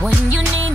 when you need